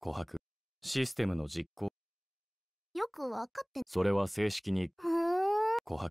琥珀システムの実行。よくわかってそれは正式に。琥珀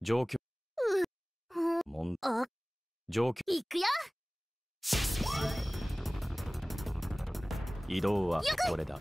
状況。ふーん。問あ？状況。行くよ。移動はこれだ。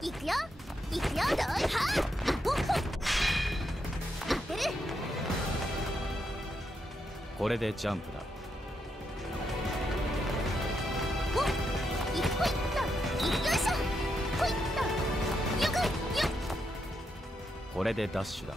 行くよ。行くよ。どいはっ。ほっ。ほ当てるこれでジャンプだ。これでダッシュだ。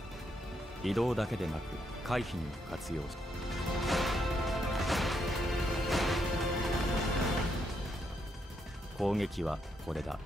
移動だけでなく回避にも活用攻撃はこれだ。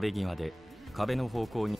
壁際で壁の方向に。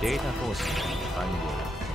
データ更新完了。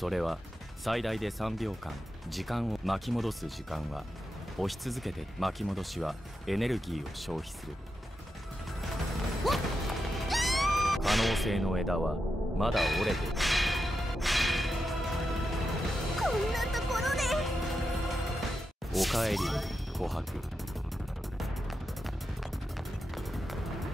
それは最大で3秒間時間を巻き戻す時間は押し続けて巻き戻しはエネルギーを消費する。可能性の枝はまだ折れている。こんなところでおかえり琥珀。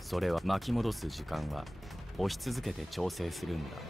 それは巻き戻す時間は押し続けて調整するんだ。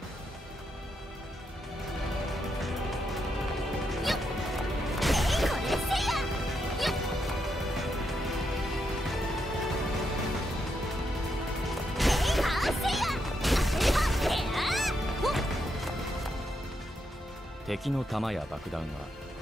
敵の弾や爆弾は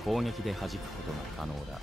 攻撃で弾くことが可能だ。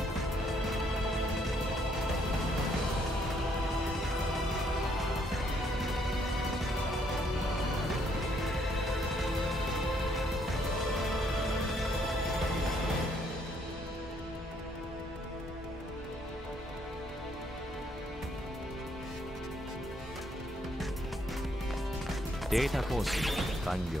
データ更新完了。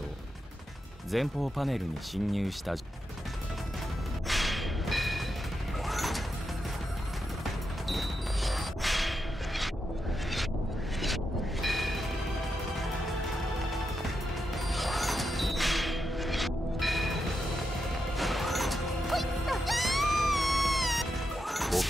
前方パネルに侵入した。ご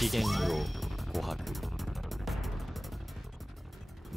きげんよう琥珀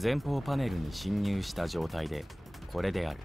前方パネルに侵入した状態でこれである。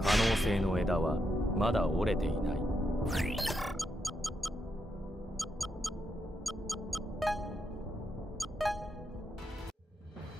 可能性の枝はまだ折れていない。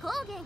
高原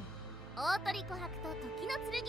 大鳥琥珀と時の剣。